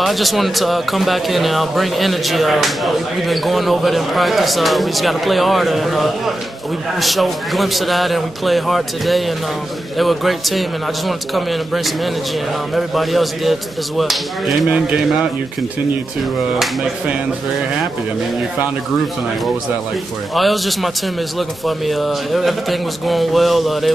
I just wanted to uh, come back in and uh, bring energy. Um, we, have been going over it in practice. Uh, we just got to play harder, and uh, we, we showed a glimpse of that, and we played hard today. And um, they were a great team, and I just wanted to come in and bring some energy, and um, everybody else did as well. Game in, game out, you continue to uh, make fans very happy. I mean, you found a groove tonight. What was that like for you? Oh, it was just my teammates looking for me. Uh, everything was going well. they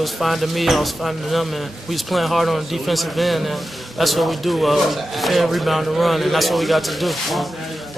was finding me. I was finding them, and we was playing hard on the defensive end. And, that's what we do. Uh, defend, rebound, and run, and that's what we got to do.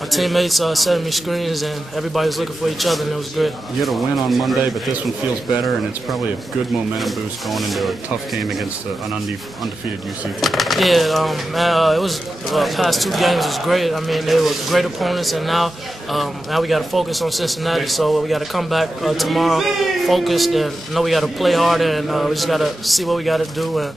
my teammates uh, setting me screens, and everybody was looking for each other, and it was great. You had a win on Monday, but this one feels better, and it's probably a good momentum boost going into a tough game against an undefeated UC. Yeah, um, man, uh, it was uh, past two games was great. I mean, they were great opponents, and now um, now we got to focus on Cincinnati. So we got to come back uh, tomorrow focused, and know we got to play harder, and uh, we just got to see what we got to do and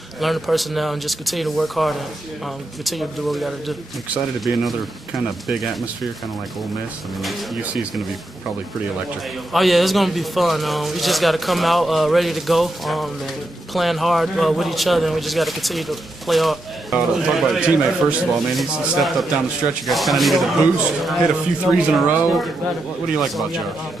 learn the personnel, and just continue to work hard and um, continue to do what we got to do. Excited to be another kind of big atmosphere, kind of like Ole Miss. I mean, UC is going to be probably pretty electric. Oh yeah, it's going to be fun. Um, we just got to come out uh, ready to go um, and playing hard uh, with each other, and we just got to continue to play hard. Uh, talk about your teammate first of all, man. He's stepped up down the stretch. You guys kind of needed a boost, hit a few threes in a row. What do you like about Joe? Um,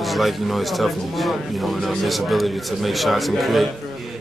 it's like you know his toughness, you know, and um, his ability to make shots and create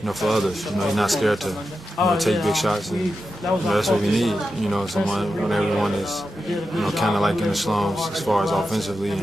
you know, for others. You know, he's not scared to you know, take big shots, and you know, that's what we need. You know, someone when everyone is, you know, kind of like in the slums as far as offensively, and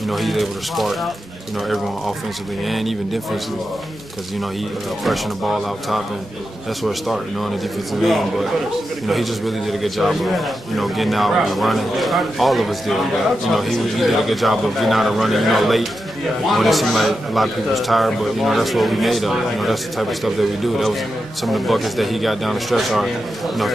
you know, he's able to spark, you know, everyone offensively and even defensively, because you know he uh, pressing the ball out top, and that's where it started, you know, in the defensive end. But you know, he just really did a good job of, you know, getting out and running. All of us did, but you know, he he did a good job of getting out and running, you know, late when it seemed like a lot of people was tired, but you know that's what we made of. You know that's the type of stuff that we do. That was some of the buckets that he got down the stretch are, you know,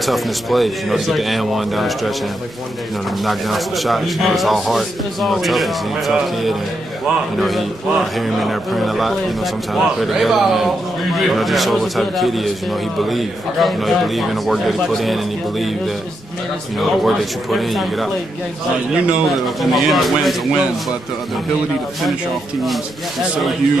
toughness plays. You know, to get the and one down the stretch and you know to knock down some shots. You know, it's all hard. You know, toughness. He's a tough kid, and you know he I hear him in there praying a lot. You know, sometimes we pray together, and you know just show what type of kid he is. You know, he believed. You know, he believed in the work that he put in, and he believed that you know the work that you put in, you get out. Uh, you know that in the end, a win's a win, but the, the ability to finish off off teams is so huge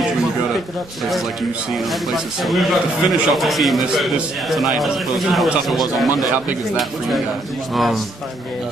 when you go to places like UC and other places. So to finish off the team this, this tonight as opposed to how tough it was on Monday, how big is that for you guys? Um,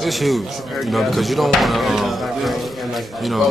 it's huge, you know, because you don't want to, um, you know,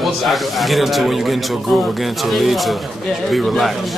get into when you get into a groove or get into a league to be relaxed,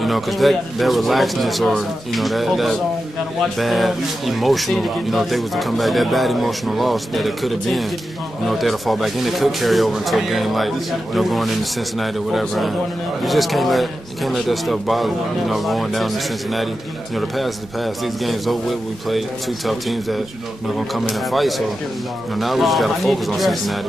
you know, because that that relaxedness or you know that that bad emotional, you know, if they was to come back, that bad emotional loss that it could have been, you know, if they'd have fall back in, it could carry over into a game like you know going into Cincinnati or whatever. And you just can't let you can't let that stuff bother you. You know, going down to Cincinnati, you know, the past is the past. These games over with. We played two tough teams that you know gonna come in and fight. So you know now we just gotta focus on Cincinnati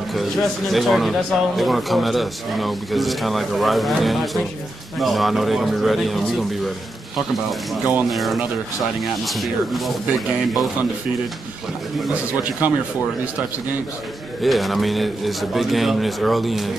because they're gonna they're gonna come at us. You know, because it's kind of like a rivalry game. So you know I know they're gonna be ready and we're gonna be ready. Talk about going there, another exciting atmosphere, big game, both undefeated. This is what you come here for, these types of games. Yeah, and I mean, it, it's a big game and it's early, and,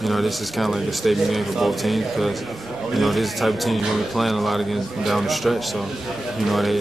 you know, this is kind of like a statement game for both teams because, you know, this is the type of team you're going to be playing a lot against down the stretch. So, you know, they,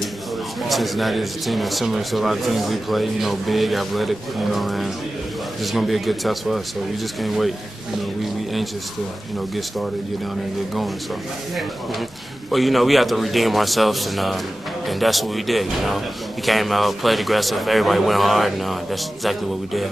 Cincinnati is a team that's similar to a lot of teams we play, you know, big, athletic, you know, and it's going to be a good test for us. So we just can't wait. You know, we, we anxious to, you know, get started, get down there and get going. So. Mm-hmm. Well, you know, we have to redeem ourselves, and um, and that's what we did. You know, we came out, played aggressive, everybody went hard, and uh, that's exactly what we did.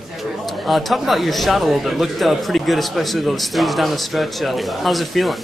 Uh, talk about your shot a little bit. Looked uh, pretty good, especially those threes down the stretch. Uh, how's it feeling?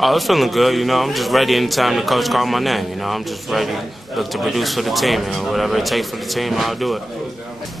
Oh, it's feeling good. You know, I'm just ready anytime the coach call my name. You know, I'm just ready, look to produce for the team, and whatever it takes for the team, I'll do it.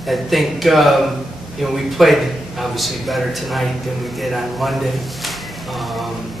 I think. Um, you know, we played obviously better tonight than we did on Monday. Um,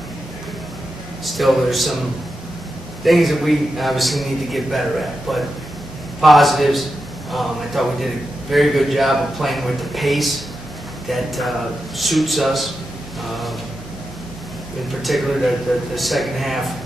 still, there's some things that we obviously need to get better at, but positives. Um, I thought we did a very good job of playing with the pace that uh, suits us. Uh, in particular, the, the, the second half,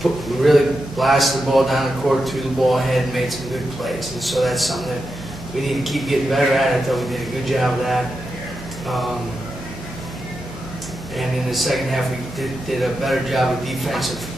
put, we really blasted the ball down the court, threw the ball ahead, and made some good plays. And so that's something that we need to keep getting better at. I thought we did a good job of that. Um, and in the second half, we did, did a better job of defensive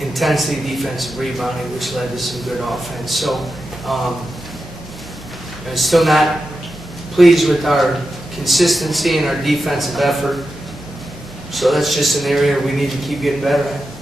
intensity, defensive rebounding, which led to some good offense. So um, I'm still not pleased with our consistency and our defensive effort. So that's just an area we need to keep getting better at.